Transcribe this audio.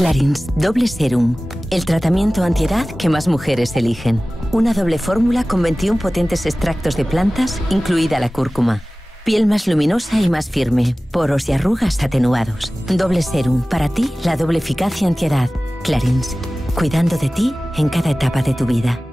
Clarins Doble Serum, el tratamiento antiedad que más mujeres eligen. Una doble fórmula con 21 potentes extractos de plantas, incluida la cúrcuma. Piel más luminosa y más firme, poros y arrugas atenuados. Doble Serum, para ti la doble eficacia antiedad. Clarins, cuidando de ti en cada etapa de tu vida.